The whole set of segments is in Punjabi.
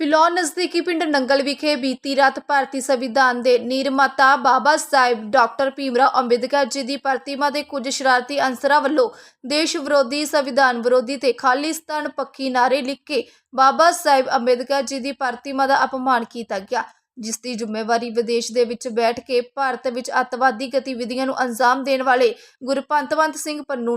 ਫਿਲੌਰ ਨਜ਼ਦੀਕੀ ਪਿੰਡ ਨੰਗਲ ਵਿਖੇ ਬੀਤੀ ਰਾਤ ਭਾਰਤੀ ਸੰਵਿਧਾਨ ਦੇ ਨਿਰਮਾਤਾ ਬਾਬਾ ਸਾਹਿਬ ਡਾਕਟਰ ਭੀਮਰਾਓ ਅੰਬੇਦਕਰ ਜੀ ਦੀ ਪ੍ਰਤਿਮਾ ਦੇ ਕੁਝ ਸ਼ਰਾਰਤੀ ਅਨਸਰਾਂ ਵੱਲੋਂ ਦੇਸ਼ ਵਿਰੋਧੀ ਸੰਵਿਧਾਨ ਵਿਰੋਧੀ ਤੇ ਖਾਲਿਸਤਾਨ ਪੱਖੀ ਨਾਰੇ ਲਿਖ ਕੇ ਬਾਬਾ ਸਾਹਿਬ ਅੰਬੇਦਕਰ ਜੀ ਦੀ ਪ੍ਰਤਿਮਾ ਦਾ ਅਪਮਾਨ ਕੀਤਾ ਗਿਆ, ਜਿਸ ਦੀ ਜ਼ਿੰਮੇਵਾਰੀ ਵਿਦੇਸ਼ ਦੇ ਵਿੱਚ ਬੈਠ ਕੇ ਭਾਰਤ ਵਿੱਚ ਅੱਤਵਾਦੀ ਗਤੀਵਿਧੀਆਂ ਨੂੰ ਅੰਜਾਮ ਦੇਣ ਵਾਲੇ ਗੁਰਪੰਤਵੰਤ ਸਿੰਘ ਪੰਨੂ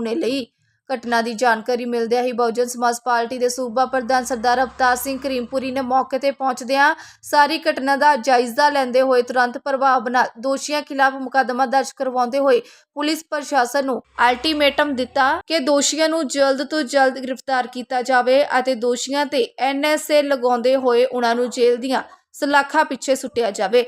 ਨੇ ਲਈ। ਘਟਨਾ ਦੀ ਜਾਣਕਾਰੀ ਮਿਲਦਿਆਂ ਹੀ ਬਹੁਜਨ ਸਮਾਜ ਪਾਰਟੀ ਦੇ ਸੂਬਾ ਪ੍ਰਧਾਨ ਸਰਦਾਰ ਅਵਤਾਰ ਸਿੰਘ ਕਰੀਮਪੁਰੀ ਨੇ ਮੌਕੇ ਤੇ ਪਹੁੰਚਦਿਆਂ ਸਾਰੀ ਘਟਨਾ ਦਾ ਜਾਇਜ਼ਾ ਲੈਂਦੇ ਹੋਏ ਤੁਰੰਤ ਪ੍ਰਭਾਵ ਨਾਲ ਦੋਸ਼ੀਆਂ ਖਿਲਾਫ ਮੁਕੱਦਮਾ ਦਰਜ ਕਰਵਾਉਂਦੇ ਹੋਏ ਪੁਲਿਸ ਪ੍ਰਸ਼ਾਸਨ ਨੂੰ ਅਲਟੀਮੇਟਮ ਦਿੱਤਾ ਕਿ ਦੋਸ਼ੀਆਂ ਨੂੰ ਜਲਦ ਤੋਂ ਜਲਦ ਗ੍ਰਿਫਤਾਰ ਕੀਤਾ ਜਾਵੇ ਅਤੇ ਦੋਸ਼ੀਆਂ ਤੇ ਐਨਐਸਏ ਲਗਾਉਂਦੇ ਹੋਏ ਉਹਨਾਂ ਨੂੰ ਜੇਲ੍ਹ ਦੀਆਂ ਸਲਾਖਾਂ ਪਿੱਛੇ ਸੁੱਟਿਆ ਜਾਵੇ।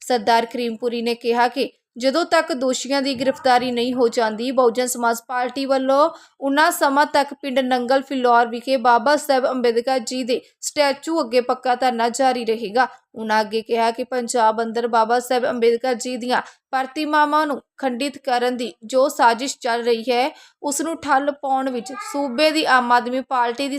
ਸਰਦਾਰ ਕਰੀਮਪੁਰੀ ਨੇ ਕਿਹਾ ਕਿ ਜਦੋਂ ਤੱਕ ਦੋਸ਼ੀਆਂ ਦੀ ਗ੍ਰਿਫਤਾਰੀ ਨਹੀਂ ਹੋ ਜਾਂਦੀ, ਬਹੁਜਨ ਸਮਾਜ ਪਾਰਟੀ ਵੱਲੋਂ ਉਨਾ ਸਮਾਂ ਤੱਕ ਪਿੰਡ ਨੰਗਲ ਫਿਲੌਰ ਵਿਖੇ ਬਾਬਾ ਸਾਹਿਬ ਅੰਬੇਦਕਰ ਜੀ ਦੇ ਸਟੈਚੂ ਅੱਗੇ ਪੱਕਾ ਧਰਨਾ ਜਾਰੀ ਰਹੇਗਾ। ਉਨ੍ਹਾਂ ਅੱਗੇ ਕਿਹਾ ਕਿ ਪੰਜਾਬ ਅੰਦਰ ਬਾਬਾ ਸਾਹਿਬ ਅੰਬੇਦਕਰ ਜੀ ਦੀਆਂ ਪ੍ਰਤਿਮਾਵਾਂ ਨੂੰ ਖੰਡਿਤ ਕਰਨ ਦੀ ਜੋ ਸਾਜ਼ਿਸ਼ ਚੱਲ ਰਹੀ ਹੈ ਉਸ ਨੂੰ ਠੱਲ ਪਾਉਣ ਵਿੱਚ ਸੂਬੇ ਦੀ ਆਮ ਆਦਮੀ ਪਾਰਟੀ ਦੀ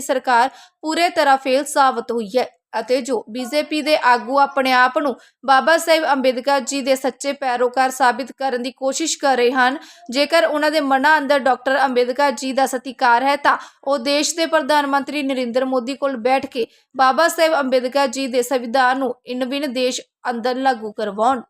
ਸਰਕਾਰ ਪੂਰੇ ਤਰ੍ਹਾਂ ਫੇਲ ਸਾਬਤ ਹੋਈ ਹੈ। ਅਤੇ ਜੋ ਬੀਜੇਪੀ ਦੇ ਆਗੂ ਆਪਣੇ ਆਪ ਨੂੰ ਬਾਬਾ ਸਾਹਿਬ ਅੰਬੇਦਕਰ ਜੀ ਦੇ ਸੱਚੇ ਪੈਰੋਕਾਰ ਸਾਬਿਤ ਕਰਨ ਦੀ ਕੋਸ਼ਿਸ਼ ਕਰ ਰਹੇ ਹਨ। ਜੇਕਰ ਉਹਨਾਂ ਦੇ ਮਨਾਂ ਅੰਦਰ ਡਾਕਟਰ ਅੰਬੇਦਕਰ ਜੀ ਦਾ ਸਤਿਕਾਰ ਹੈ, ਤਾਂ ਉਹ ਦੇਸ਼ ਦੇ ਪ੍ਰਧਾਨ ਮੰਤਰੀ ਨਰਿੰਦਰ ਮੋਦੀ ਕੋਲ ਬੈਠ ਕੇ ਬਾਬਾ ਸਾਹਿਬ ਅੰਬੇਦਕਰ ਜੀ ਦੇ ਸੰਵਿਧਾਨ ਨੂੰ ਇਨਵਿਨ ਦੇਸ਼ ਅੰਦਰ ਲਾਗੂ ਕਰਵਾਉਣ।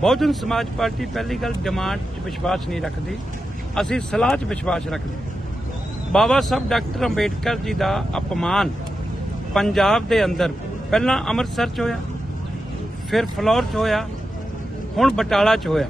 ਬਹੁਜਨ ਸਮਾਜ ਪਾਰਟੀ ਪਹਿਲੀ ਗੱਲ ਡਿਮਾਂਡ 'ਚ ਵਿਸ਼ਵਾਸ ਨਹੀਂ ਰੱਖਦੀ। ਅਸੀਂ ਸਲਾਹ 'ਚ ਵਿਸ਼ਵਾਸ ਰੱਖਦੇ ਬਾਬਾ ਸਾਹਿਬ ਡਾਕਟਰ ਅੰਬੇਡਕਰ ਜੀ ਦਾ ਅਪਮਾਨ ਪੰਜਾਬ ਦੇ ਅੰਦਰ ਪਹਿਲਾਂ ਅੰਮ੍ਰਿਤਸਰ 'ਚ ਹੋਇਆ, ਫਿਰ ਫਲੌਰ 'ਚ ਹੋਇਆ, ਹੁਣ ਬਟਾਲਾ 'ਚ ਹੋਇਆ।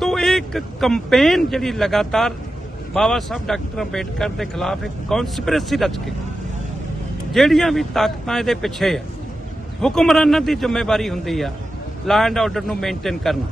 ਤੋਂ ਇਹ ਇੱਕ ਕੰਪੇਨ ਜਿਹੜੀ ਲਗਾਤਾਰ ਬਾਬਾ ਸਾਹਿਬ ਡਾਕਟਰ ਅੰਬੇਡਕਰ ਦੇ ਖਿਲਾਫ ਇੱਕ ਕਨਸਪੀਰੇਸੀ ਰਚ ਕੇ, ਜਿਹੜੀਆਂ ਵੀ ਤਾਕਤਾਂ ਇਹਦੇ ਪਿੱਛੇ ਆ, ਹੁਕਮਰਾਨਾਂ ਦੀ ਜ਼ਿੰਮੇਵਾਰੀ ਹੁੰਦੀ ਆ ਲਾ ਐਂਡ ਆਰਡਰ ਨੂੰ ਮੇਨਟੇਨ ਕਰਨਾ।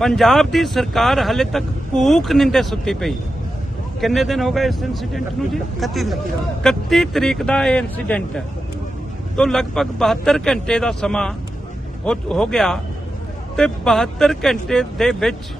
ਪੰਜਾਬ ਦੀ ਸਰਕਾਰ ਹਲੇ ਤੱਕ ਭੂਖ ਨਿੰਦੇ ਸੁੱਤੀ ਪਈ। ਕਿੰਨੇ ਦਿਨ ਹੋ ਗਏ ਇਸ ਇਨਸੀਡੈਂਟ ਨੂੰ ਜੀ? 31 ਤਰੀਕ ਦਾ। ਇਹ ਇਨਸੀਡੈਂਟ ਹੈ। ਤੋਂ ਲਗਭਗ 72 ਘੰਟੇ ਦਾ ਸਮਾਂ ਹੋ ਗਿਆ ਤੇ 72 ਘੰਟੇ ਦੇ ਵਿੱਚ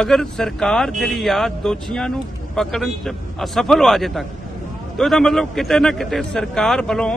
ਅਗਰ ਸਰਕਾਰ ਜਿਹੜੀ ਆ ਦੋਸ਼ੀਆਂ ਨੂੰ ਪਕੜਨ ਚ ਅਸਫਲ ਹੋ ਅਜੇ ਤੱਕ ਤਾਂ ਇਹਦਾ ਮਤਲਬ ਕਿਤੇ ਨਾ ਕਿਤੇ ਸਰਕਾਰ ਵੱਲੋਂ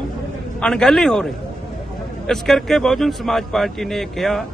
ਅਣਗਹਿਲੀ ਹੋ ਰਹੀ। ਇਸ ਕਰਕੇ ਬਹੁਜਨ ਸਮਾਜ ਪਾਰਟੀ ਨੇ ਇਹ ਕਿਹਾ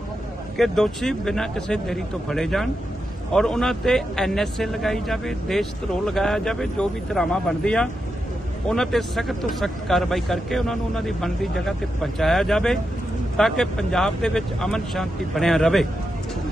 ਕਿ ਦੋਸ਼ੀ ਬਿਨਾਂ ਕਿਸੇ ਦੇਰੀ ਤੋਂ ਫੜੇ ਜਾਣ। ਔਰ ਉਹਨਾਂ ਤੇ ਐਨਐਸਏ ਲਗਾਈ ਜਾਵੇ, ਦੇਸ਼ ਧਰੋਹ ਲਗਾਇਆ ਜਾਵੇ, ਜੋ ਵੀ ਧਰਾਵਾਂ ਬਣਦੀਆਂ, ਉਹਨਾਂ ਤੇ ਸਖਤ ਤੋਂ ਸਖਤ ਕਾਰਵਾਈ ਕਰਕੇ ਉਹਨਾਂ ਨੂੰ ਉਹਨਾਂ ਦੀ ਬਣਦੀ ਜਗ੍ਹਾ ਤੇ ਪਹੁੰਚਾਇਆ ਜਾਵੇ, ਤਾਂ ਕਿ ਪੰਜਾਬ ਦੇ ਵਿੱਚ ਅਮਨ ਸ਼ਾਂਤੀ ਬਣਿਆ ਰਹੇ।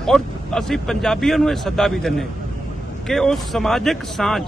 ਔਰ ਅਸੀਂ ਪੰਜਾਬੀਆਂ ਨੂੰ ਇਹ ਸੱਦਾ ਵੀ ਦਿੰਨੇ ਕਿ ਉਹ ਸਮਾਜਿਕ ਸਾਂਝ,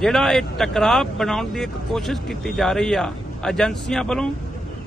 ਜਿਹੜਾ ਇਹ ਟਕਰਾਅ ਬਣਾਉਣ ਦੀ ਇੱਕ ਕੋਸ਼ਿਸ਼ ਕੀਤੀ ਜਾ ਰਹੀ ਆ, ਏਜੰਸੀਆਂ ਵੱਲੋਂ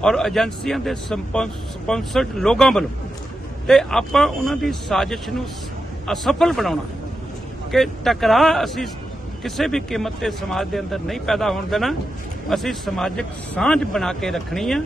ਔਰ ਏਜੰਸੀਆਂ ਦੇ ਸਪਾਂਸਰਡ ਲੋਕਾਂ ਵੱਲੋਂ, ਤੇ ਆਪਾਂ ਉਹਨਾਂ ਦੀ ਸਾਜ਼ਿਸ਼ ਨੂੰ ਅਸਫਲ ਬਣਾਉਣਾ ਕਿ ਟਕਰਾਅ ਅਸੀਂ ਕਿਸੇ ਵੀ ਕੀਮਤ ਤੇ ਸਮਾਜ ਦੇ ਅੰਦਰ ਨਹੀਂ ਪੈਦਾ ਹੋਣ ਦੇਣਾ। ਅਸੀਂ ਸਮਾਜਿਕ ਸਾਂਝ ਬਣਾ ਕੇ ਰੱਖਣੀ ਆ।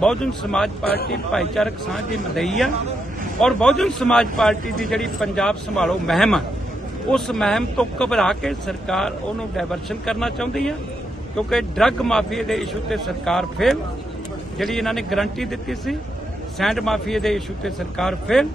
ਬਹੁਜਨ ਸਮਾਜ ਪਾਰਟੀ ਭਾਈਚਾਰਕ ਸਾਂਝ ਦੀ ਮਦਈ ਆ। ਔਰ ਬਹੁਜਨ ਸਮਾਜ ਪਾਰਟੀ ਦੀ ਜਿਹੜੀ ਪੰਜਾਬ ਸੰਭਾਲੋ ਮਹਿਮ ਆ, ਉਸ ਮਹਿਮ ਤੋਂ ਘਬਰਾ ਕੇ ਸਰਕਾਰ ਉਹਨੂੰ ਡਾਇਵਰਸ਼ਨ ਕਰਨਾ ਚਾਹੁੰਦੀ ਆ। ਕਿਉਂਕਿ ਡਰੱਗ ਮਾਫੀਆ ਦੇ ਇਸ਼ੂ ਤੇ ਸਰਕਾਰ ਫੇਲ ਜਿਹੜੀ ਇਹਨਾਂ ਨੇ ਗਰੰਟੀ ਦਿੱਤੀ ਸੀ ਸੈਂਡ ਮਾਫੀਆ ਦੇ ਇਸ਼ੂ ਤੇ ਸਰਕਾਰ ਫੇਲ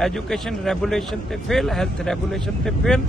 ਐਜੂਕੇਸ਼ਨ ਰੈਗੂਲੇਸ਼ਨ ਤੇ ਫੇਲ ਹੈਲਥ ਰੈਗੂਲੇਸ਼ਨ ਤੇ ਫੇਲ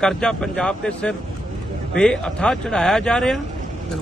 ਕਰਜ਼ਾ ਪੰਜਾਬ ਦੇ ਸਿਰ ਬੇਅਥਾ ਚੜਾਇਆ ਜਾ ਰਿਹਾ।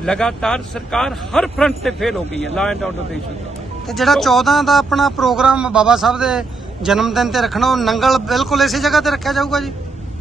ਲਗਾਤਾਰ ਸਰਕਾਰ ਹਰ ਫਰੰਟ ਤੇ ਫੇਲ ਹੋ ਗਈ ਹੈ ਲਾ ਐਂਡ ਆਰਡਰ ਦੇ ਇਸ਼ੂ ਤੇ। ਤੇ ਜਿਹੜਾ 14 ਦਾ ਆਪਣਾ ਪ੍ਰੋਗਰਾਮ ਬਾਬਾ ਸਾਹਿਬ ਦੇ ਜਨਮ ਦਿਨ ਤੇ ਰੱਖਣਾ ਉਹ ਨੰਗਲ ਬਿਲਕੁਲ ਇਸੇ ਜਗ੍ਹਾ ਤੇ ਰੱਖਿਆ ਜਾਊਗਾ ਜੀ?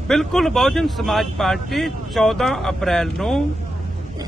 ਬਿਲਕੁਲ ਬਹੁਜਨ ਸਮਾਜ ਪਾਰਟੀ 14 ਅਪ੍ਰੈਲ ਨੂੰ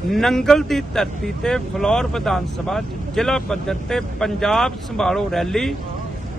ਨੰਗਲ ਦੀ ਧਰਤੀ ਤੇ ਫਲੋਰ ਵਿਧਾਨ ਸਭਾ 'ਚ ਜ਼ਿਲ੍ਹਾ ਪੱਧਰ ਤੇ ਪੰਜਾਬ ਸੰਭਾਲੋ ਰੈਲੀ।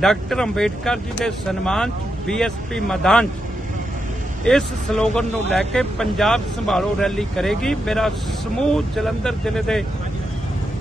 ਡਾਕਟਰ ਅੰਬੇਡਕਰ ਜੀ ਦੇ ਸਨਮਾਨ 'ਚ ਬੀਐਸਪੀ ਮੈਦਾਨ 'ਚ। ਇਸ ਸਲੋਗਨ ਨੂੰ ਲੈ ਕੇ ਪੰਜਾਬ ਸੰਭਾਲੋ ਰੈਲੀ ਕਰੇਗੀ। ਮੇਰਾ ਸਮੂਹ ਜਲੰਧਰ ਜ਼ਿਲ੍ਹੇ ਦੇ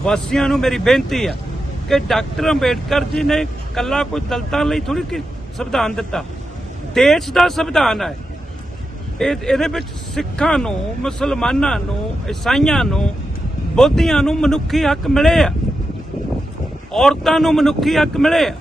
ਵਾਸੀਆਂ ਨੂੰ ਮੇਰੀ ਬੇਨਤੀ ਹੈ ਕਿ ਡਾਕਟਰ ਅੰਬੇਡਕਰ ਜੀ ਨੇ ਕੱਲਾ ਕੋਈ ਦਲਤਾਂ ਲਈ ਥੋੜੀ ਸੰਵਿਧਾਨ ਦਿੱਤਾ। ਦੇਸ਼ ਦਾ ਸੰਵਿਧਾਨ ਹੈ। ਇਹ ਇਹਦੇ ਵਿੱਚ ਸਿੱਖਾਂ ਨੂੰ ਮੁਸਲਮਾਨਾਂ ਨੂੰ ਈਸਾਈਆਂ ਨੂੰ ਬੋਧੀਆਂ ਨੂੰ ਮਨੁੱਖੀ ਹੱਕ ਮਿਲੇ ਆ। ਔਰਤਾਂ ਨੂੰ ਮਨੁੱਖੀ ਹੱਕ ਮਿਲੇ ਆ।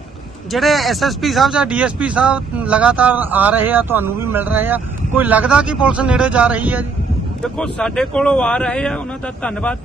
ਜਿਹੜੇ ਐਸਐਸਪੀ ਸਾਹਿਬ ਜਾਂ ਡੀਐਸਪੀ ਸਾਹਿਬ ਲਗਾਤਾਰ ਆ ਰਹੇ ਆ ਤੁਹਾਨੂੰ ਵੀ ਮਿਲ ਰਹੇ ਆ। ਕੋਈ ਲੱਗਦਾ ਕਿ ਪੁਲਿਸ ਨੇੜੇ ਜਾ ਰਹੀ ਹੈ ਜੀ? ਦੇਖੋ ਸਾਡੇ ਕੋਲ ਉਹ ਆ ਰਹੇ ਆ ਉਹਨਾਂ ਦਾ ਧੰਨਵਾਦ।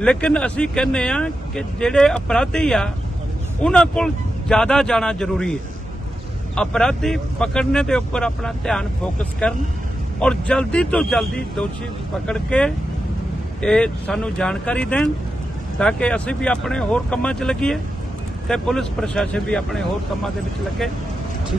ਲੇਕਿਨ ਅਸੀਂ ਕਹਿੰਦੇ ਆ ਕਿ ਜਿਹੜੇ ਅਪਰਾਧੀ ਆ ਉਹਨਾਂ ਕੋਲ ਜ਼ਿਆਦਾ ਜਾਣਾ ਜ਼ਰੂਰੀ ਹੈ। ਅਪਰਾਧੀ ਪਕੜਨੇ ਦੇ ਉੱਪਰ ਆਪਣਾ ਧਿਆਨ ਫੋਕਸ ਕਰਨ ਔਰ ਜਲਦੀ ਤੋਂ ਜਲਦੀ ਦੋਸ਼ੀ ਪਕੜ ਕੇ ਇਹ ਸਾਨੂੰ ਜਾਣਕਾਰੀ ਦੇਣ ਤਾਂ ਕਿ ਅਸੀਂ ਵੀ ਆਪਣੇ ਹੋਰ ਕੰਮਾਂ 'ਚ ਲੱਗੀਏ ਤੇ ਪੁਲਿਸ ਪ੍ਰਸ਼ਾਸਨ ਵੀ ਆਪਣੇ ਹੋਰ ਕੰਮਾਂ ਦੇ ਵਿੱਚ ਲੱਗੇ।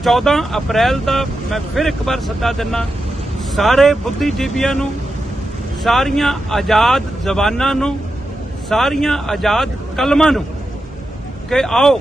14 ਅਪ੍ਰੈਲ ਦਾ ਮੈਂ ਫਿਰ ਇੱਕ ਵਾਰ ਸੱਦਾ ਦਿੰਨਾ ਸਾਰੇ ਬੁੱਧੀਜੀਵੀਆਂ ਨੂੰ ਸਾਰੀਆਂ ਆਜ਼ਾਦ ਜ਼ਬਾਨਾਂ ਨੂੰ ਸਾਰੀਆਂ ਆਜ਼ਾਦ ਕਲਮਾਂ ਨੂੰ ਕਿ ਆਓ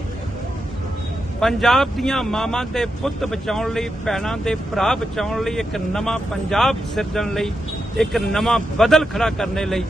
ਪੰਜਾਬ ਦੀਆਂ ਮਾਵਾਂ ਦੇ ਪੁੱਤ ਬਚਾਉਣ ਲਈ ਭੈਣਾਂ ਦੇ ਭਰਾ ਬਚਾਉਣ ਲਈ ਇੱਕ ਨਵਾਂ ਪੰਜਾਬ ਸਿਰਜਣ ਲਈ ਇੱਕ ਨਵਾਂ ਬਦਲ ਖੜਾ ਕਰਨ ਲਈ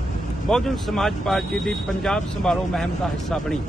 ਬਹੁਜਨ ਸਮਾਜ ਪਾਰਟੀ ਦੀ ਪੰਜਾਬ ਸੰਭਾਲੋ ਮੁਹਿੰਮ ਦਾ ਹਿੱਸਾ ਬਣੀ।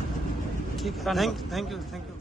ਠੀਕ ਥੈਂਕ ਯੂ ਥੈਂਕ ਯੂ